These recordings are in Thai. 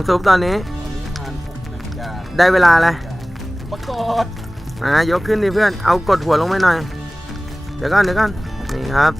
กี่โมงซุปตอนนี้ประมาณหกนาฬิกาได้เวลาแล้วปรากฏมายกขึ้นดิเพื่อน เอากดหัวลงไปหน่อย เดี๋ยวก่อนเดี๋ยวก่อนนี่ครับ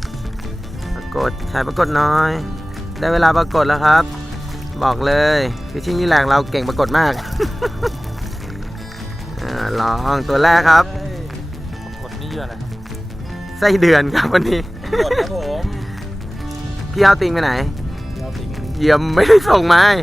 ปรากฏฉายปรากฏหน้อย ได้เวลาปรากฏแล้วครับ บอกเลยฟิชชิ่งนี่แหลกเราเก่งปรากฏมาก อ่าลองตัวแรกครับกดนี่เยอะอะไรครับไส้เดือนครับวันนี้กดครับผมพี่เอาติงไปไหน เราสิงเยี่ยมไม่ได้ส่งมาให้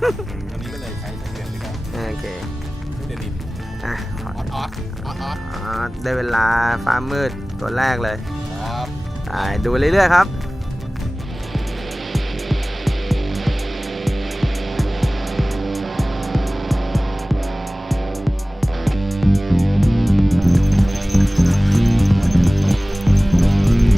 ใช่วันนี้ก็เลยใช้เดือนดีกว่าโอเคไม่ได้ดิบอะขอออดออดออดออดอ๋อได้เวลาฟ้ามืดตัวแรกเลย ครับไปดูเรื่อยๆครับ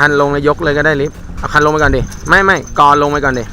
คันลงแล้วยกเลยก็ได้ลิฟต์เอาคันลงไปก่อนดิไม่ไม่กอนลงไปก่อนดิ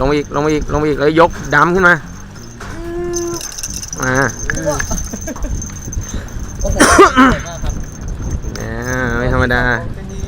ลงไปอีกลงไปอีกลงไปอีกแล้วยกดัมขึ้นมาอ่าโอ้โหสวยมากครับอ่าไม่ธรรมดา เป็นนี้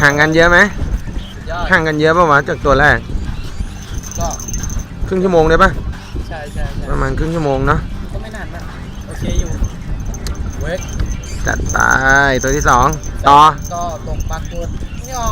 ห่างกันเยอะไหมสุดยอดห่างกันเยอะป่าวะจากตัวแรกก็ครึ่งชั่วโมงได้ปะใช่ใช่ใช่ประมาณครึ่งชั่วโมงเนาะก็ไม่นานนะโอเคอยู่เวก จัดไปตัวที่สองต่อ ก็ตรงปรากฏย่อ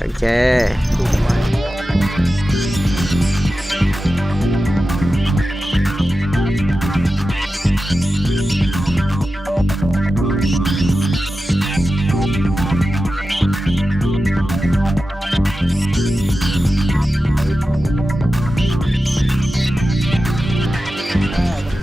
โอเคถูกไหม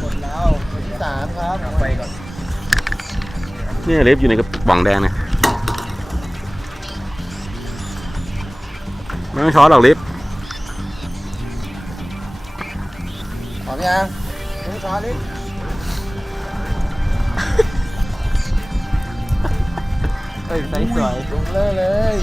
กดแล้วคนที่สามครับ ไปก่อน เนี่ยเล็บอยู่ในกระป๋องแดงเนี่ยไม่ต้องช้อนหรอกลิฟพร้อมยังมึงช้อนดิเฮ้ยไซส์สวยลงเลยเลย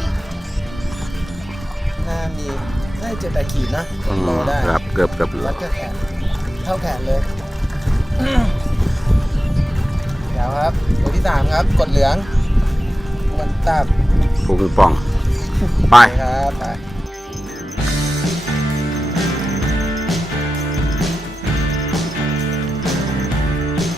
หน้ามีได้เจ็ดแปดขีดนะอืมโลได้ครับเกือบเกือบเหลือวัดแค่แขนเท่าแขนเลย เดี๋ยวครับ ตัวที่สามครับ กดเหลืองมันตับพุงป่อง ไป ครับไป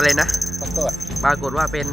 อะไรนะปรากฏปรากฏว่าเป็น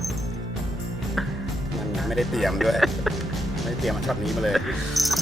มันไม่ได้เตรียมด้วย ไม่ได้เตรียมมาช็อตนี้มาเลย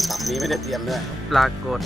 ตับนี้ไม่ได้เตรียมด้วย ปรากฏ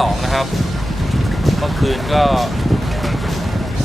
สองนะครับ เมื่อคืนก็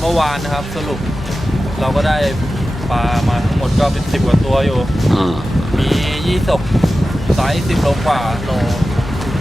เมื่อวานนะครับ สรุปเราก็ได้ปลามาทั้งหมดก็เป็นสิบกว่าตัวอยู่ อืมมียี่สกไซส์สิบโลกว่าโล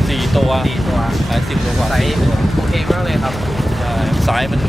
สี่ตัวสี่ตัวไซส์สิบโลกว่าไซส์สี่ตัวโอเคมากเลยครับ ใช่ไซส์มัน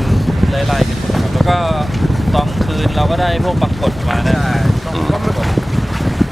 ไล่ๆกันหมดนะครับ แล้วก็ตอนคืนเราก็ได้พวกปรากฏมานะก็เมื่อ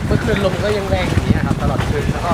เมื่อคืนลมก็ยังแรงอย่างนี้ยครับ ตลอดคืนแล้วก็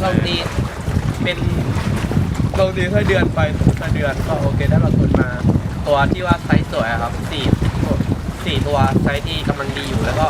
เราตีเป็น เราตีถ้าเดือนไปถ้าเดือนก็โอเคได้เราทุนมา ตัวที่ว่าไซส์สวยอะครับสี่สี่ตัวไซส์ที่กำลังดีอยู่แล้วก็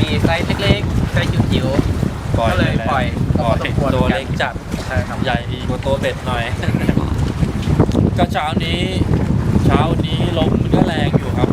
มีไซส์เล็กๆไซส์จิ๋วๆปล่อยก็เลยปล่อยก็พอสมควรตัวเล็กจัดใช่ครับใหญ่กว่าตัวเป็ดหน่อย ก็เช้านี้ เช้านี้ลมมันก็แรงอยู่ครับ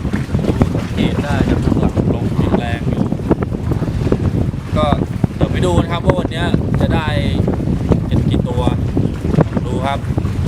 สังเกตได้จากข้างหลังลมยังแรงอยู่ ก็เดี๋ยวไปดูนะครับว่าวันเนี้ยจะได้เจ็ดกี่ตัวดู ครับ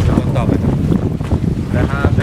ดูกันต่อไปนะครับ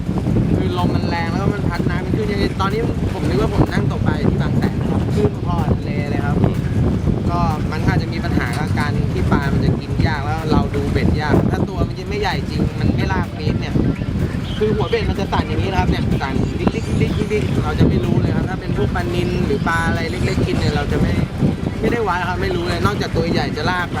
วัดครับไม่รู้เลยนอกจากตัวใหญ่จะลากไป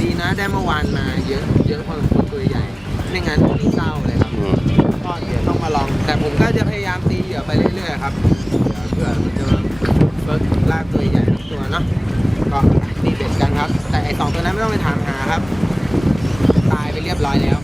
ดีนะได้เมื่อวานมาเยอะเยอะพอสมควรตัวใหญ่ไม่งั้นนี่เศร้าเลยครับก็เดี๋ยวต้องมาลอง แต่ผมก็จะพยายามตีเหยื่อไปเรื่อยๆครับเผื่อมันจะเฟิร์สลากตัวใหญ่ทุกตัวเนาะก็ตีเบ็ดกันครับ แต่ไอสองตัวนั้นไม่ต้องไปถามหาครับ ตายไปเรียบร้อยแล้ว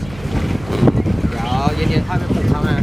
เดี๋ยวเย็นๆค่อยไปปลุกเขามา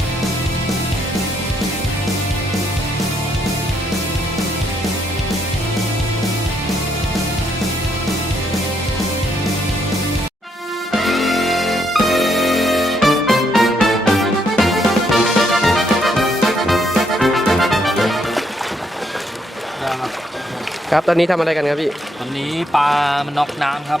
ครับตอนนี้ทำอะไรกันครับพี่วันนี้ปลามันน็อกน้ำครับ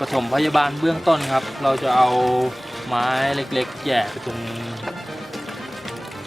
ปฐมพยาบาลเบื้องต้นครับ เราจะเอาไม้เล็กๆแหย่ไปตรง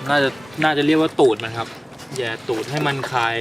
น่าจะน่าจะเรียกว่าตูดมันครับแหย่ตูดให้มันคาย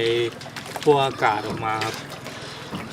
พวกอากาศออกมาครับ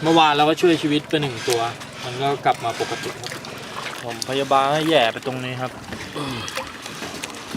เมื่อวานเราก็ช่วยชีวิตไปหนึ่งตัว มันก็กลับมาปกติครับ ผมพยาบาลให้แหย่ไปตรงนี้ครับ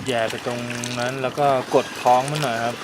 แหย่ไปตรงนั้นแล้วก็กดท้องมันหน่อยครับ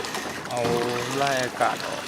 เอาไล่อากาศออก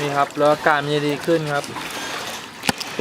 นี่ครับ แล้วอาการมันจะดีขึ้นครับ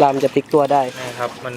ลามจะพลิกตัวได้นี่ครับ มัน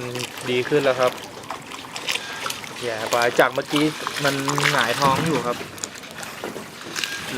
ดีขึ้นแล้วครับแย่ไปจากเมื่อกี้มันหงายท้องอยู่ครับ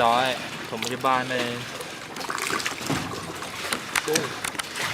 ร้อยผมพยาบาลเลย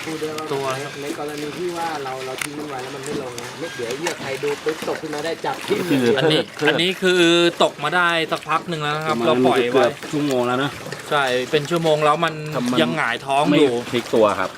พูดด้วยว่าตัวในกรณีที่ว่าเราเราทิ้งมันไว้แล้วมันไม่ลงนะเดี๋ยวเหยื่อใครดูปุ๊บตกขึ้นมาได้จับทิ้งคืออันนี้ อันนี้คือตกมาได้สักพักหนึ่งแล้วนะครับ เราปล่อยไว้ชั่วโมงแล้วนะ ใช่เป็นชั่วโมงแล้วมันทำมันยังหงายท้องไม่อยู่ พลิกตัวครับ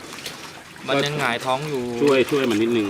มันยังหงายท้องอยู่ช่วยช่วยมันนิดนึง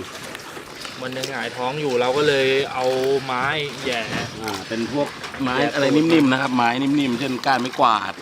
มันยังหงายท้องอยู่เราก็เลยเอาไม้แหย่อ่าเป็นพวกไม้แยกอะไรตัวนิ่มๆนะครับ ไม้นิ่มๆเช่นก้านไม้กวาด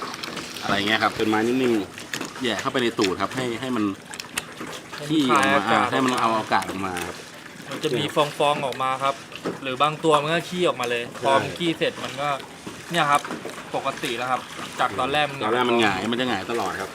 อะไรเงี้ยครับ เป็นไม้นิ่มๆแหย่เข้าไปในตูดครับให้ให้มันขี้ออกมาอ่าให้มันเอาอากาศออกมาครับ มันจะมีฟองๆออกมาครับ หรือบางตัวมันก็ขี้ออกมาเลยพอมันขี้เสร็จมันก็ เนี่ยครับ ปกติแล้วครับ จากตอนแรกมันตอนแรกมันหงาย มันจะหงายตลอดครับ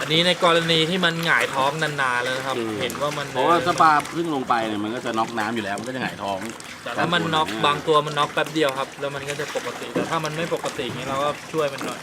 อันนี้ในกรณีที่มันหงายท้องนานๆแล้วนะครับ อืม เห็นว่ามันเพราะว่าถ้าปลาเพิ่งลงไปเนี่ยมันก็จะน็อกน้ำอยู่แล้ว มันก็จะหงายท้อง แต่ถ้ามันน็อกบางตัวมันน็อกแป๊บเดียวครับ แล้วมันก็จะปกติ แต่ถ้ามันไม่ปกติอย่างนี้เราก็ช่วยมันหน่อย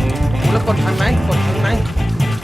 แล้วแล้วกดทันไหมกดทันไหม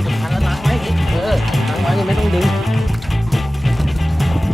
กดทันแล้วล้างไว้เออล้างไว้ยังไม่ต้องดึง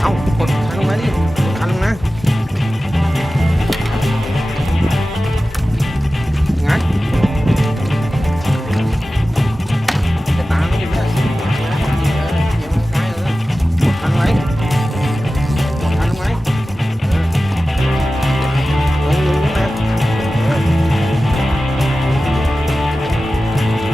เอากดทันลงมาดิกดทันลงนะ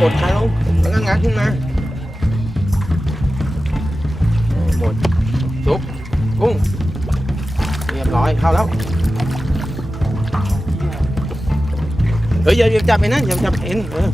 กดขาลงแล้วก็งัดขึ้นมาหมดซุปกุ้งเรียบร้อยเข้าแล้วเฮ้ยอย่าอย่าจับไปนะอย่าจับเอ็นเออ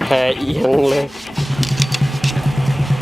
แพเอียงเลย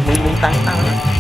มึงมึงตั้งตั้งนะ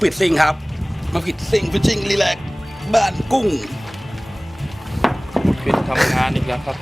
มาปิดซิงครับมาปิดซิงฟิชชิงรีแลกบ้านกุ้งปิดทำงานอีกแล้วครับ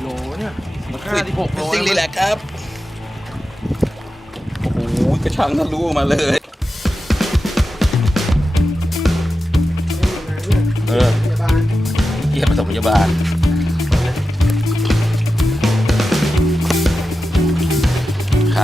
โลเนี่ยมาห้าสิบหกโลฟิชชิงรีแลกครับโอ้โหกระชังทะลุมาเลยเออพยาบาลเยี่ยมผสมพยาบาล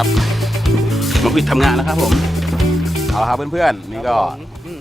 ครับมาปิดทำงานแล้วครับผมเอาละครับเพื่อนๆนี่ก็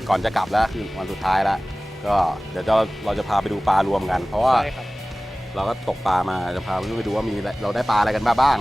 ก่อนจะกลับแล้วคือวันสุดท้ายแล้วก็เดี๋ยวเราเราจะพาไปดูปลารวมกัน เพราะว่าใช่ครับเราก็ตกปลามาจะพาเพื่อนๆไปดูว่ามีอะไรเราได้ปลาอะไรกันบ้างบ้าง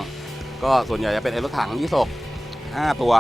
ก็ส่วนใหญ่จะเป็นไอ้รถถังยี่สกห้าตัว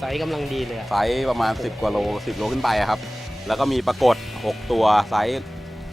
ไซส์กำลังดีเลยอะไซส์ประมาณ 10 กว่าโล 10 โลขึ้นไปอะครับ แล้วก็มีปรากฏ 6 ตัวไซส์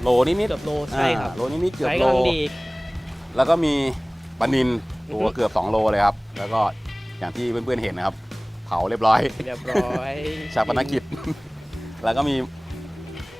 โลนิดๆเกือบโลใช่ครับอ่าโลนิดๆเกือบไซส์โลกำลังดีแล้วก็มีปลานินตัวอือฮึเกือบ 2 โลเลยครับ แล้วก็ อย่างที่เพื่อนๆเห็นนะครับ เผาเรียบร้อยเรียบร้อยชาปนกิจ แล้วก็มี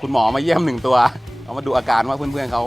คุณหมอมาเยี่ยมหนึ่งตัวเขามาดูอาการว่าเพื่อนๆเขา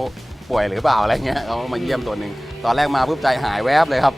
ป่วยหรือเปล่าอะไรเงี้ยเขามาเยี่ยมตัวหนึ่งตอนแรกมาปุ๊บใจหายแวบเลยครับ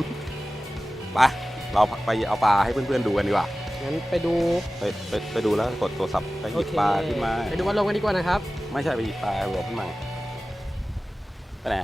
ไปเราไปเอาปลาให้เพื่อนๆดูกันดีกว่างั้นไปดูไปไปไปดูแล้วกดตัวสับไปหโอยิบเคปลาขึ้นมา ไปดูวัดลงกันดีกว่านะครับ ไม่ใช่ไปหยิบปลาหัวขึ้นมาไปไหน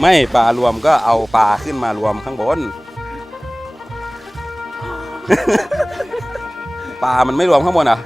ไม่ปลารวมก็เอาปลาขึ้นมารวมข้างบน ปลามันไม่รวมข้างบนเหรอะ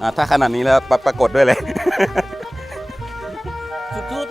อะถ้าขนาดนี้แล้วปรปรากฏด้วยเลย สุด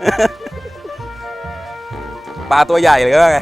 ปลาตัวใหญ่เลยก็ไง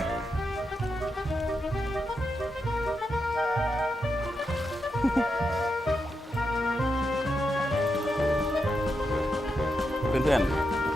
เพื่อน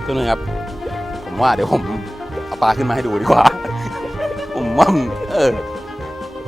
เพื่อนๆเพื่อนๆครับ ผมว่าเดี๋ยวผมเอาปลาขึ้นมาให้ดูดีกว่า ผมว่ามันเออ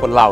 คนเรา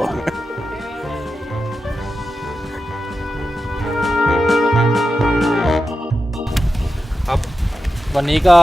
วันนี้ก็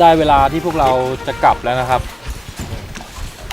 ได้เวลาที่พวกเราจะกลับแล้วนะครับ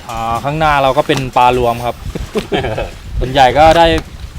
อ่าข้างหน้าเราก็เป็นปลารวมครับ ส่วนใหญ่ก็ได้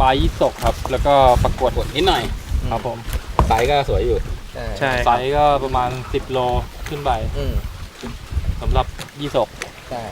ปลายี่สกครับ แล้วก็ปรากฏกดนิดหน่อยครับผมไซส์ก็สวยอยู่ ใช่ไซส์ก็ประมาณ 10 โลขึ้นไปอืมสำหรับยี่สกใช่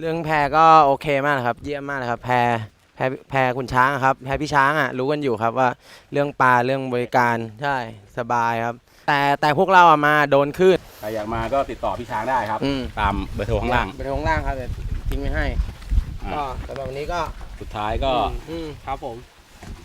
เรื่องแพรก็โอเคมากนะครับ เยี่ยมมากเลยครับ แพรแพรแพรคุณช้างอะครับ แพรพี่ช้างอะรู้กันอยู่ครับว่าเรื่องปลาเรื่องบริการใช่สบายครับ แต่แต่พวกเราอะมาโดนขึ้นใครอยากมาก็ติดต่อพี่ช้างได้ครับ อืมตามเบอร์โทรข้างล่าง ไปข้างล่างครับเดี๋ยวทิ้งไว้ให้อ่า ก็แต่แบบนี้ก็สุดท้ายก็อืม ครับผม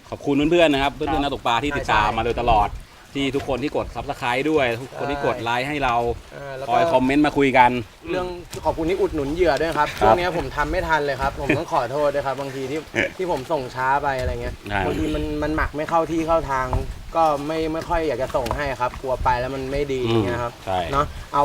ขอบคุณเพื่อนๆนะครับ เพื่อนๆนักตกปลาที่ใช่ติดตามใช่มาโดยตลอด ที่ทุกคนที่กดซับสไครต์ด้วย ทุกคนที่ใช่กดไลค์ให้เราเออแล้วคก็อยคอมเมนต์มาคุยกัน เรื่องขอบคุณที่อุดหนุนเหยื่อด้วยครับครับช่วงเนี้ยผมทำไม่ทันเลยครับ ผมต้องขอโทษด้วยครับ บางทีที่ที่ผมส่งช้าไปอะไรเงี้ยใช่บางทีมันมันหมักไม่เข้าที่เข้าทาง ก็ไม่ไม่ค่อยอยากจะส่งให้ครับกลัวไปแล้วมันไม่ดีอือมย่างเงี้ยครับใช่ เนาะเอา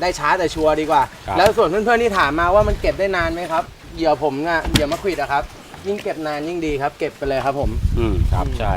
ได้ช้าแต่ชัวร์ดีกว่า ครับ แล้วส่วนเพื่อนๆที่ถามมาว่ามันเก็บได้นานไหมครับเหยื่อผมน่ะเหยื่อมะขวิดอะครับ ยิ่งเก็บนานยิ่งดีครับ เก็บไปเลยครับผม อืมครับใช่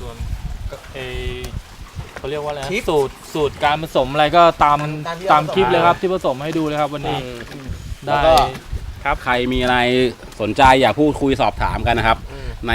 ส่วนก็ เอเขาเรียกว่าอะไรนะคลิปสูตรสูตรการผสมอะไรก็ตามตามที่ตามคลิปเราเลยครับ ที่ผสมให้ดูเลยครับ วันนี้แล้ได้วก็ ครับใครมีอะไรสนใจอยากพูดคุยสอบถามกันนะครับ อืม ใน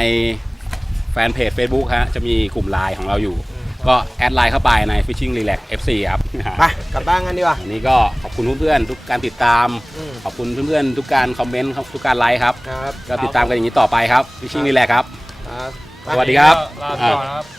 แฟนเพจ Facebook ฮะจะมีกลุ่มไลน์ของเราอยู่อืมก็แอดไลน์เข้าไปใน Fishing Relax FC ครับไปกลับบ้านกันดีกว่าวันนี้ก็ขอบคุณเพื่อนๆทุกการติดตาม อืมขอบคุณเพื่อนๆทุกการคอมเมนต์ครับทุกการไลค์ครับ ครับก็ติดตามกันอย่างนี้ต่อไปครับ Fishing Relax ครับ ครับ สวัสดีครับ ลาไปก่อนนะครับค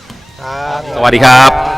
รับ สวัสดีครับ